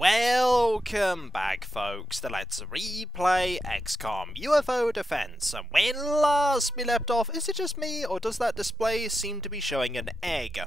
Welcome back, folks, to Let's Replay XCOM UFO Defense. And when last we left off, is it just me, or does that display seem to be showing an egg?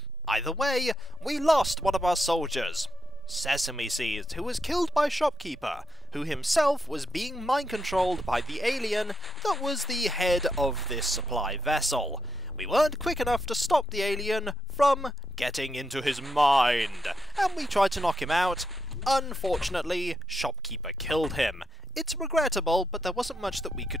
Either way, we lost one of our soldiers. Sesame Seeds, who was killed by Shopkeeper, who himself was being mind-controlled by the alien that was the head of this supply vessel. We weren't quick enough to stop the alien from getting into his mind, and we tried to knock him out. Unfortunately, Shopkeeper killed him. It's regrettable, but there wasn't much that we could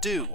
do.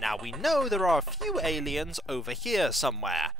Now we know there are a few aliens over here somewhere.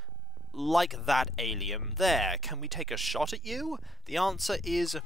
Like that alien there. Can we take a shot at you? The answer is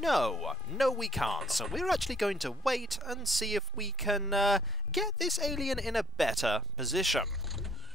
no. No, we can't. So we're actually going to wait and see if we can uh, get this alien in a better position.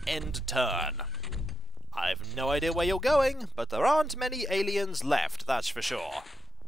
End turn. I've no idea where you're going, but there aren't many aliens left, that's for sure.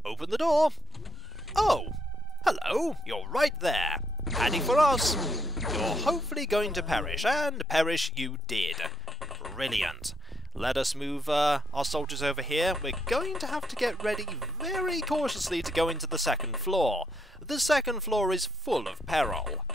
Open the door. Oh, hello, you're right there. Handy for us. You're hopefully going to perish, and perish you did. Brilliant. Let us move uh, our soldiers over here. We're going to have to get ready very cautiously to go into the second floor. The second floor is full of peril.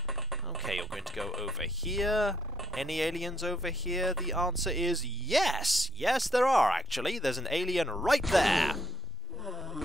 Okay, you're going to go over here. Any aliens over here? The answer is yes! Yes, there are, actually. There's an alien right there.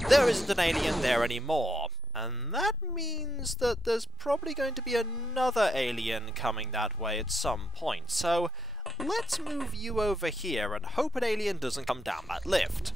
There isn't an alien there anymore. And that means that there's probably going to be another alien coming that way at some point. So, let's move you over here and hope an alien doesn't come down that lift.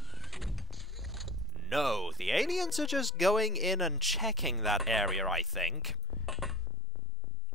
No, the aliens are just going in and checking that area, I think.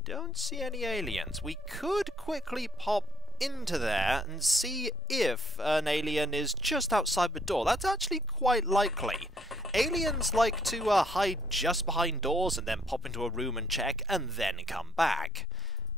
Don't see any aliens. We could quickly pop into there and see if an alien is just outside the door. That's actually quite likely. Aliens like to uh, hide just behind doors and then pop into a room and check, and then come back.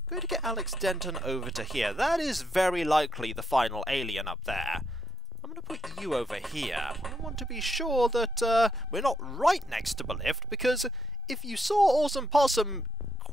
I'm going to get Alex Denton over to here. That is very likely the final alien up there. I'm going to put you over here. I want to be sure that uh, we're not right next to the lift, because if you saw Awesome Possum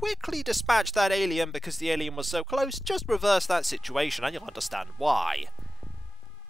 quickly dispatch that alien because the alien was so close, just reverse that situation and you'll understand why.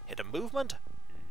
Hidden movement?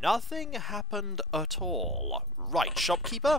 Nothing happened at all. Right, shopkeeper.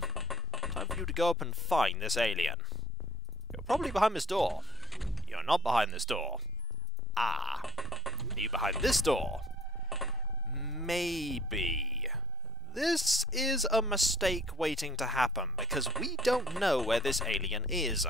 Time for you to go up and find this alien. You're probably behind this door. You're not behind this door. Ah. Are you behind this door? Maybe. This is a mistake waiting to happen, because we don't know where this alien is.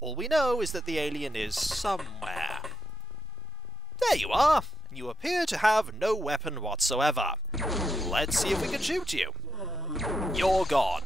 All we know is that the alien is somewhere. There you are! You appear to have no weapon whatsoever. Let's see if we can shoot you. You're gone.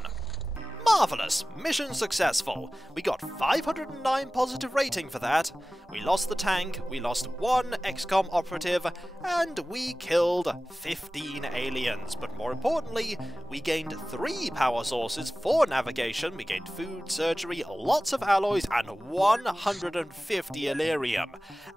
Marvellous! Mission successful! We got 509 positive rating for that. We lost the tank, we lost one XCOM operative, and we killed 15 aliens. But more importantly, we gained 3 power sources for navigation, we gained food, surgery, lots of alloys, and 150 Elerium.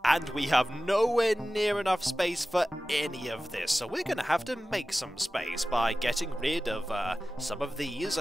And we have nowhere near enough space for any of this, so we're gonna have to make some space by getting rid of uh, some of these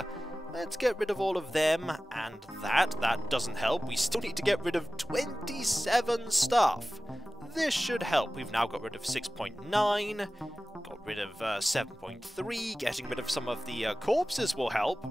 Let's get rid of all of them and that. That doesn't help. We still need to get rid of 27 stuff. This should help. We've now got rid of 6.9, got rid of uh, 7.3, getting rid of some of the uh, corpses will help.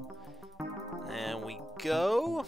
There we go.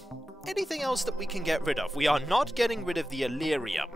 Anything else that we can get rid of? We are not getting rid of the Elerium.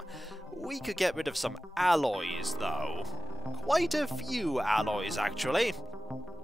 We could get rid of some alloys, though. Quite a few alloys, actually.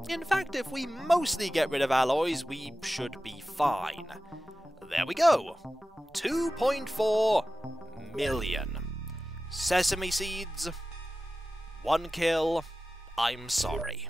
In fact, if we mostly get rid of alloys, we should be fine. There we go. 2.4 million. Sesame seeds. One kill. I'm sorry.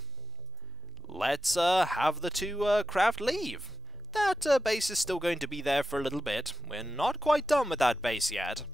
Let's uh, have the two uh, craft leave. That uh, base is still going to be there for a little bit. We're not quite done with that base yet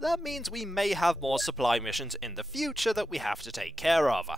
that means we may have more supply missions in the future that we have to take care of.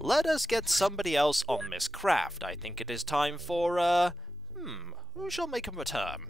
Let us get somebody else on Miss Craft. I think it is time for, uh, hmm, who shall make a return?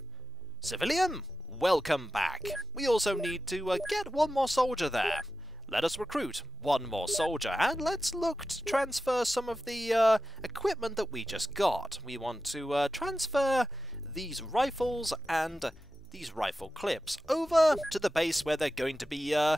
Civilian, welcome back. We also need to uh, get one more soldier there. Let us recruit one more soldier, and let's look to transfer some of the uh, equipment that we just got. We want to uh, transfer these rifles and these rifle clips over to the base where they're going to be uh,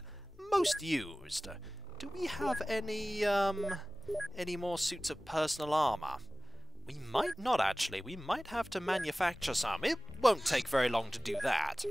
most used. Do we have any um, any more suits of personal armor? We might not actually. We might have to manufacture some. It won't take very long to do that.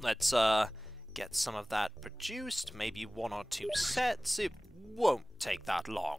Let's uh, get some of that produced. Maybe one or two sets. It won't take that long.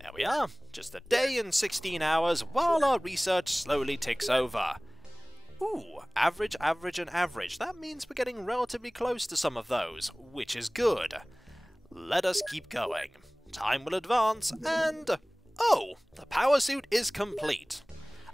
There we are. Just a day and 16 hours while our research slowly ticks over. Ooh, average, average, and average. That means we're getting relatively close to some of those, which is good. Let us keep going. Time will advance, and... Oh! The power suit is complete.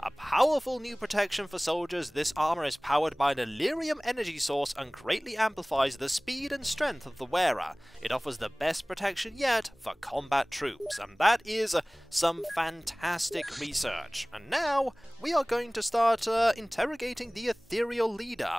A powerful new protection for soldiers, this armor is powered by an Elerium energy source and greatly amplifies the speed and strength of the wearer. It offers the best protection yet for combat troops, and that is some fantastic research. And now, we are going to start uh, interrogating the ethereal leader.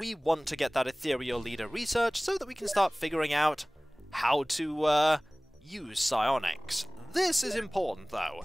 We want to get that ethereal leader research so that we can start figuring out how to uh, use psionics. This is important though.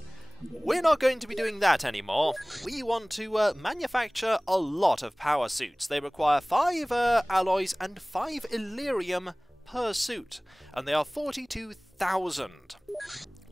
We're not going to be doing that anymore. We want to uh, manufacture a lot of power suits. They require 5 uh, alloys and 5 Elerium per suit, and they are 42,000.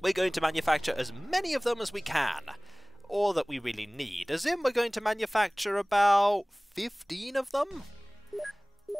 We're going to manufacture as many of them as we can, or that we really need, as in we're going to manufacture about 15 of them?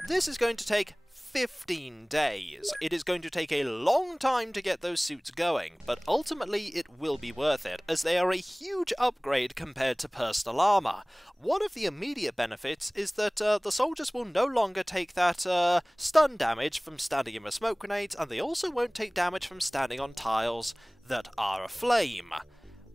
This is going to take 15 days. It is going to take a long time to get those suits going, but ultimately it will be worth it, as they are a huge upgrade compared to personal armor. One of the immediate benefits is that uh, the soldiers will no longer take that uh, stun damage from standing in with smoke grenades, and they also won't take damage from standing on tiles that are aflame.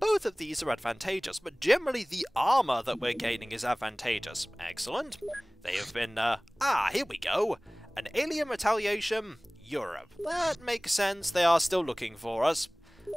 Both of these are advantageous, but generally the armor that we're gaining is advantageous. Excellent. They have been, uh, ah, here we go. An alien retaliation, Europe. That makes sense, they are still looking for us.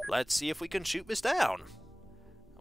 Let's see if we can shoot this down.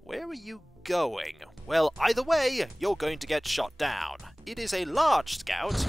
Where are you going? Well, either way, you're going to get shot down. It is a large scout,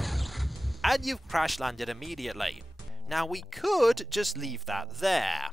and you've crash landed immediately. Now we could just leave that there.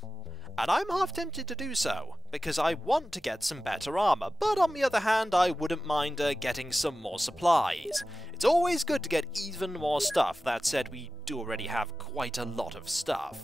And I'm half tempted to do so, because I want to get some better armour, but on the other hand I wouldn't mind uh, getting some more supplies. It's always good to get even more stuff, that said we do already have quite a lot of stuff.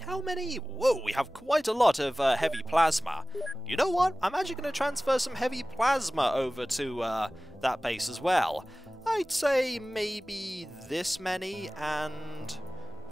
How many? Whoa, we have quite a lot of uh, heavy plasma. You know what? I'm actually going to transfer some heavy plasma over to uh, that base as well. I'd say maybe this many and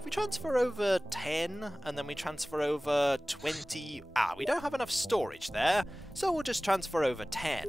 if we transfer over 10, and then we transfer over 20... Ah, we don't have enough storage there, so we'll just transfer over 10.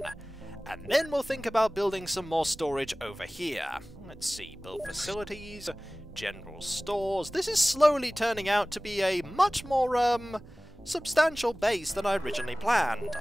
And then we'll think about building some more storage over here. Let's see, build facilities, general stores. This is slowly turning out to be a much more, um, substantial base than I originally planned.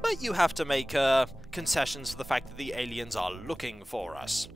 But you have to make, uh, concessions for the fact that the aliens are looking for us.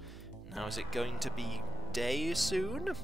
Now, is it going to be day soon?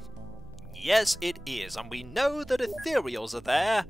Yes, it is, and we know that ethereals are there,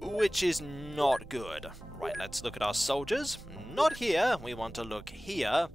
which is not good. Right, let's look at our soldiers. Not here, we want to look here.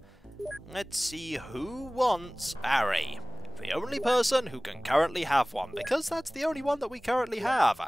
Let's see who wants Barry. The only person who can currently have one, because that's the only one that we currently have.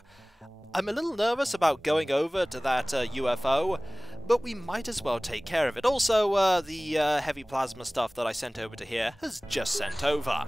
I'm a little nervous about going over to that uh, UFO, but we might as well take care of it. Also, uh, the uh, heavy plasma stuff that I sent over to here has just sent over.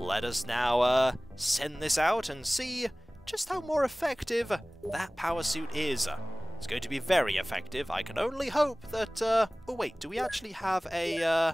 Let us now uh, send this out and see just how more effective that power suit is. It's going to be very effective. I can only hope that... Uh, oh wait, do we actually have a, uh,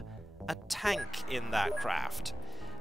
a tank in that craft?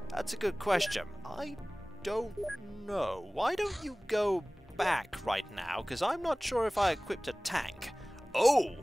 That's a good question. I don't know. Why don't you go back right now? Because I'm not sure if I equipped a tank. Oh!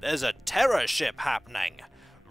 There's a terror ship happening!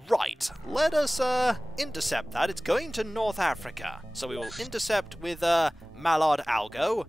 Right, let us uh, intercept that. It's going to North Africa. So we will intercept with uh, Mallard Algo.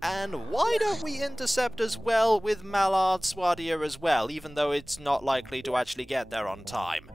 And why don't we intercept as well with Mallard Swadia as well, even though it's not likely to actually get there on time?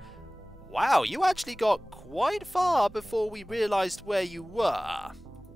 Wow, you actually got quite far before we realised where you were.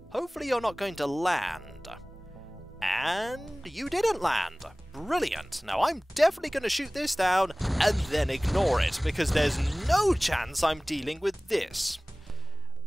Hopefully you're not going to land. And you didn't land. Brilliant. Now I'm definitely going to shoot this down and then ignore it, because there's no chance I'm dealing with this.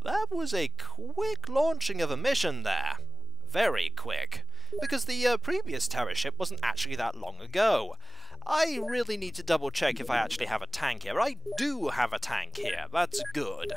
That was a quick launching of a mission there. Very quick. Because the uh, previous terror ship wasn't actually that long ago. I really need to double check if I actually have a tank here. I do have a tank here. That's good.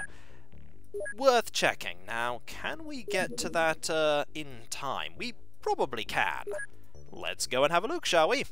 Worth checking. Now, can we get to that uh, in time? We probably can. Let's go and have a look, shall we?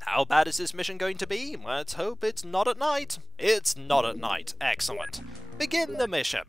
How bad is this mission going to be? Let's hope it's not at night. It's not at night. Excellent. Begin the mission.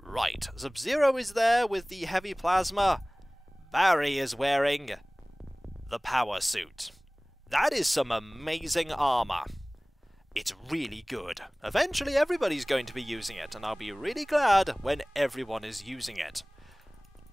Right, Sub-Zero is there with the heavy plasma. Barry is wearing the power suit. That is some amazing armor. It's really good. Eventually everybody's going to be using it, and I'll be really glad when everyone is using it.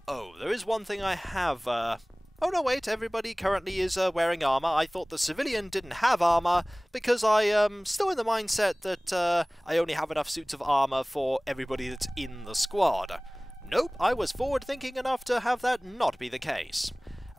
Oh, there is one thing I have, uh... Oh no, wait, everybody currently is uh, wearing armor. I thought the civilian didn't have armor, because I am um, still in the mindset that uh, I only have enough suits of armor for everybody that's in the squad. Nope, I was forward-thinking enough to have that not be the case.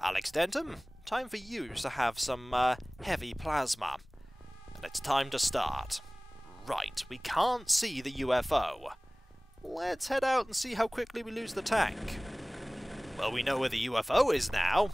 Alex Denton, time for you to have some uh, heavy plasma. And it's time to start. Right, we can't see the UFO. Let's head out and see how quickly we lose the tank. Well, we know where the UFO is now.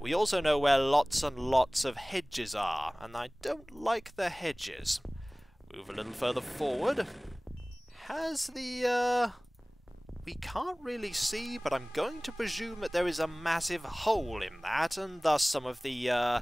We also know where lots and lots of hedges are, and I don't like the hedges. Move a little further forward. Has the, uh... We can't really see, but I'm going to presume that there is a massive hole in that, and thus some of the, uh...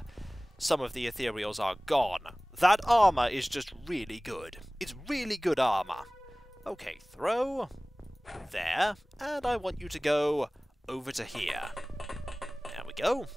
Some of the ethereals are gone. That armor is just really good. It's really good armor. Okay, throw. There. And I want you to go over to here. There we go.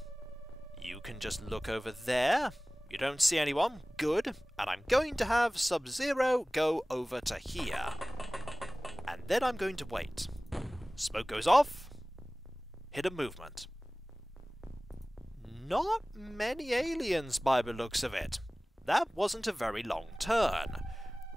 You can just look over there. You don't see anyone. Good. And I'm going to have Sub-Zero go over to here. And then I'm going to wait. Smoke goes off. Hit a movement. Not many aliens by the looks of it. That wasn't a very long turn.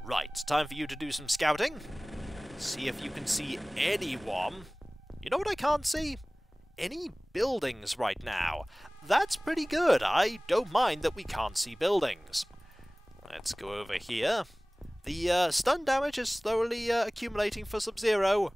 Right, time for you to do some scouting. See if you can see anyone. You know what I can't see? Any buildings right now. That's pretty good. I don't mind that we can't see buildings. Let's go over here. The uh, stun damage is slowly uh, accumulating for Sub-Zero.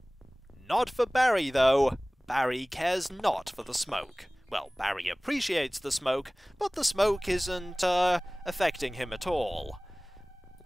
Not for Barry, though. Barry cares not for the smoke. Well, Barry appreciates the smoke, but the smoke isn't uh, affecting him at all.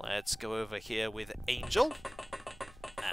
Let's go over here with Angel.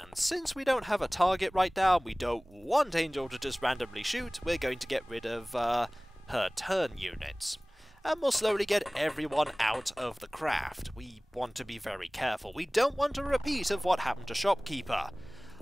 And since we don't have a target right now, we don't want Angel to just randomly shoot, we're going to get rid of uh, her turn units. And we'll slowly get everyone out of the craft. We want to be very careful. We don't want a repeat of what happened to Shopkeeper.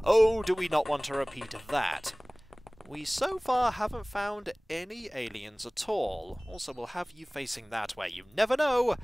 Oh, do we not want a repeat of that? We so far haven't found any aliens at all. Also, we'll have you facing that way. You never know.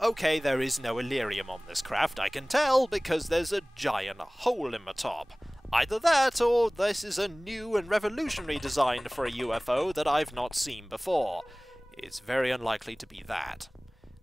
Okay, there is no Elerium on this craft, I can tell, because there's a giant hole in the top. Either that, or this is a new and revolutionary design for a UFO that I've not seen before. It's very unlikely to be that.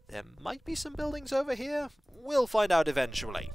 There might be some buildings over here. We'll find out eventually.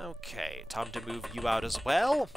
Okay, time to move you out as well.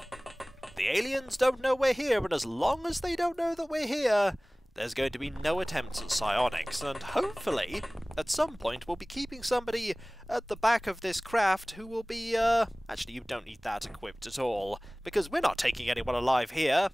The aliens don't know we're here, and as long as they don't know that we're here, there's going to be no attempts at psionics, and hopefully, at some point, we'll be keeping somebody at the back of this craft who will be, uh... Actually, you don't need that equipped at all, because we're not taking anyone alive here.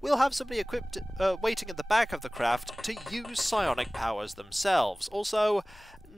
We'll have somebody equipped, uh, waiting at the back of the craft to use psionic powers themselves. Also,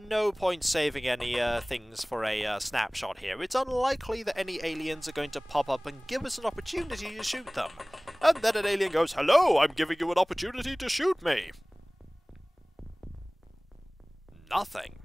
no point saving any uh, things for a uh, snapshot here. It's unlikely that any aliens are going to pop up and give us an opportunity to shoot them. And then an alien goes, Hello, I'm giving you an opportunity to shoot me. Nothing.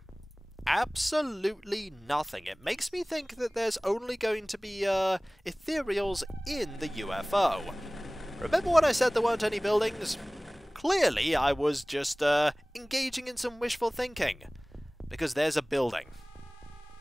Absolutely nothing. It makes me think that there's only going to be uh, ethereals in the UFO. Remember when I said there weren't any buildings? Clearly, I was just uh, engaging in some wishful thinking because there's a building.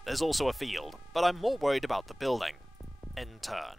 There's also a field, but I'm more worried about the building. End turn.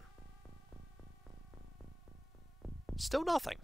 Still nothing.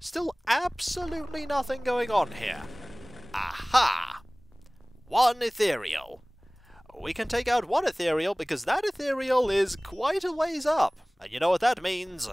Still absolutely nothing going on here. Aha! One ethereal. We can take out one ethereal because that ethereal is quite a ways up. And you know what that means?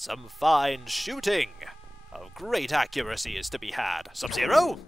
Some fine shooting. Of great accuracy is to be had. Sub-Zero?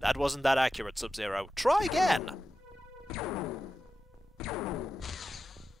That wasn't that accurate, Sub-Zero. Try again!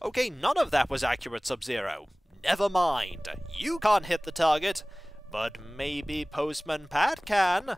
Okay, none of that was accurate, Sub-Zero. Never mind. You can't hit the target, but maybe Postman Pat can.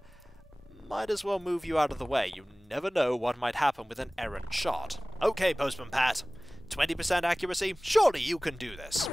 Might as well move you out of the way. You never know what might happen with an errant shot. Okay, Postman Pat. 20% accuracy? Surely you can do this.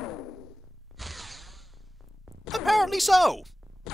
Apparently so!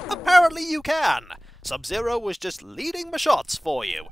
Apparently you can! Sub-Zero was just leading my shots for you.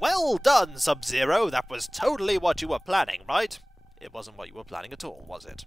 Well done, Sub-Zero. That was totally what you were planning, right? It wasn't what you were planning at all, was it?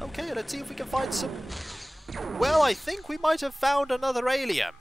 Okay, let's see if we can find some... Well, I think we might have found another alien.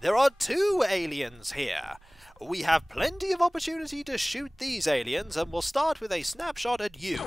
There are two aliens here. We have plenty of opportunity to shoot these aliens, and we'll start with a snapshot at you.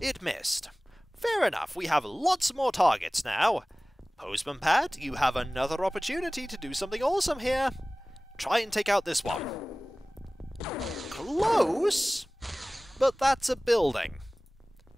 It missed. Fair enough, we have lots more targets now. Postman Pat, you have another opportunity to do something awesome here. Try and take out this one. Close? But that's a building.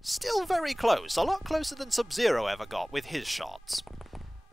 Still very close, a lot closer than Sub-Zero ever got with his shots.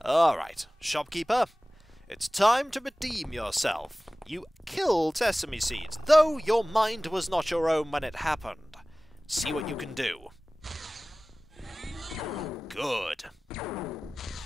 Alright, shopkeeper, it's time to redeem yourself. You killed sesame seeds, though your mind was not your own when it happened. See what you can do. Good.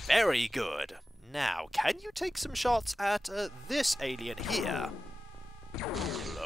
Very good. Now, can you take some shots at uh, this alien here?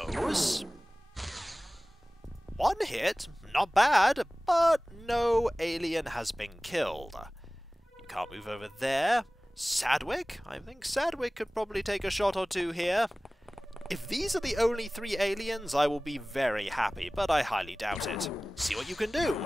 Close. One hit, not bad, but no alien has been killed. You can't move over there. Sadwick? I think Sadwick could probably take a shot or two here. If these are the only three aliens, I will be very happy, but I highly doubt it. See what you can do.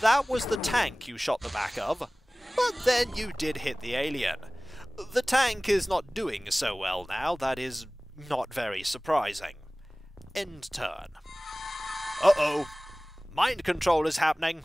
That was the tank you shot the back of, but then you did hit the alien. The tank is not doing so well now, that is not very surprising. End turn. Uh-oh. Mind control is happening.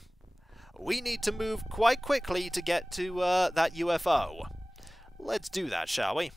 We need to move quite quickly to get to uh, that UFO. Let's do that, shall we?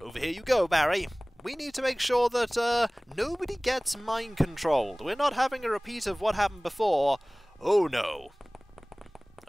Over here you go, Barry. We need to make sure that uh, nobody gets mind controlled. We're not having a repeat of what happened before. Oh no.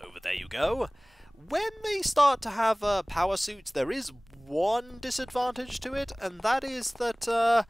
Over there you go. When they start to have uh, power suits, there is one disadvantage to it, and that is that uh,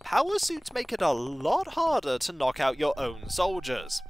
power suits make it a lot harder to knock out your own soldiers.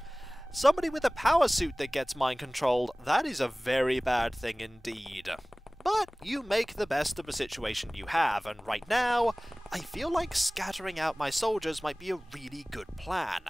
Somebody with a power suit that gets mind controlled, that is a very bad thing indeed. But you make the best of the situation you have, and right now, I feel like scattering out my soldiers might be a really good plan.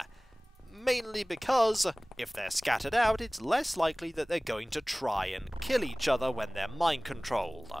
Mainly because, if they're scattered out, it's less likely that they're going to try and kill each other when they're mind-controlled.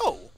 Oh,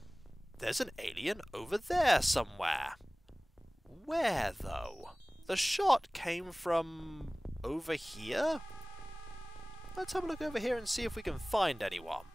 there's an alien over there somewhere. Where, though? The shot came from over here? Let's have a look over here and see if we can find anyone.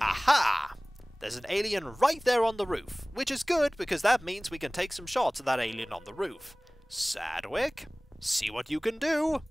Aha! There's an alien right there on the roof, which is good because that means we can take some shots of that alien on the roof. Sadwick, see what you can do.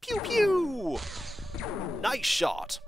Pew pew! Nice shot.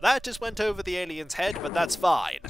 That just went over the alien's head, but that's fine.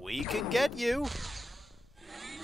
We can get you.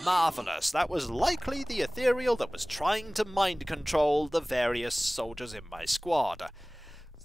Marvellous. That was likely the ethereal that was trying to mind control the various soldiers in my squad.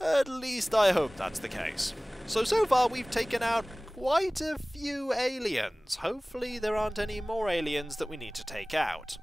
At least I hope that's the case. So, so far we've taken out quite a few aliens. Hopefully there aren't any more aliens that we need to take out.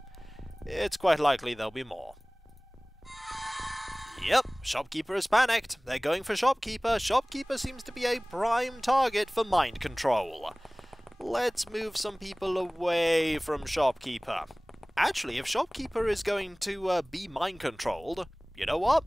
It's quite likely there'll be more. Yep, Shopkeeper has panicked. They're going for Shopkeeper. Shopkeeper seems to be a prime target for mind control. Let's move some people away from Shopkeeper. Actually, if Shopkeeper is going to uh, be mind controlled, you know what?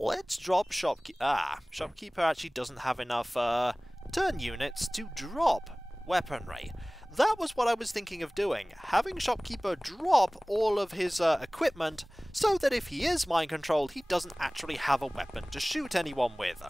Let's drop Shopkeeper. Ah, Shopkeeper actually doesn't have enough uh, turn units to drop weaponry. That was what I was thinking of doing, having Shopkeeper drop all of his uh, equipment so that if he is mind-controlled, he doesn't actually have a weapon to shoot anyone with.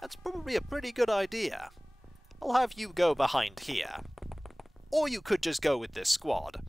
That's probably a pretty good idea. I'll have you go behind here. Or you could just go with this squad.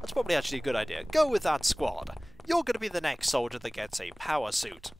That's probably actually a good idea. Go with that squad. You're going to be the next soldier that gets a power suit.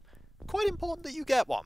Quite important that you get one.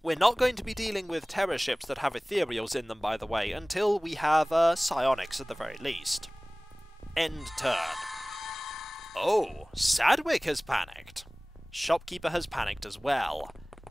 We're not going to be dealing with terror ships that have ethereals in them, by the way, until we have uh, psionics at the very least. End turn. Oh, Sadwick has panicked. Shopkeeper has panicked as well.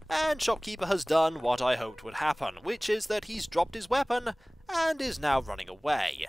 And Shopkeeper has done what I hoped would happen, which is that he's dropped his weapon and is now running away.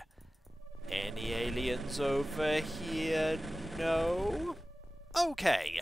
Any aliens over here? No? Okay,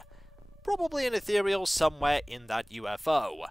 probably an ethereal somewhere in that UFO.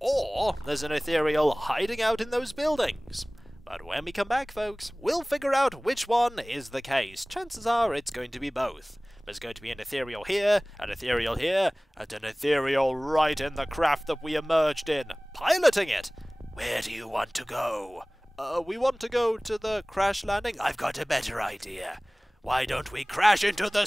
Or there's an ethereal hiding out in those buildings. But when we come back, folks, we'll figure out which one is the case. Chances are it's going to be both. There's going to be an ethereal here, an ethereal here, and an ethereal right in the craft that we emerged in, piloting it. Where do you want to go? Uh, we want to go to the crash landing. I've got a better idea. Why don't we crash into the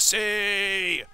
sea?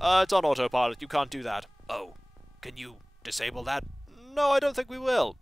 Uh, it's on autopilot. You can't do that. Oh, can you disable that? No, I don't think we will.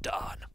Done.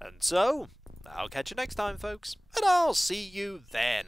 And so, I'll catch you next time, folks, and I'll see you then.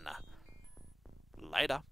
Later.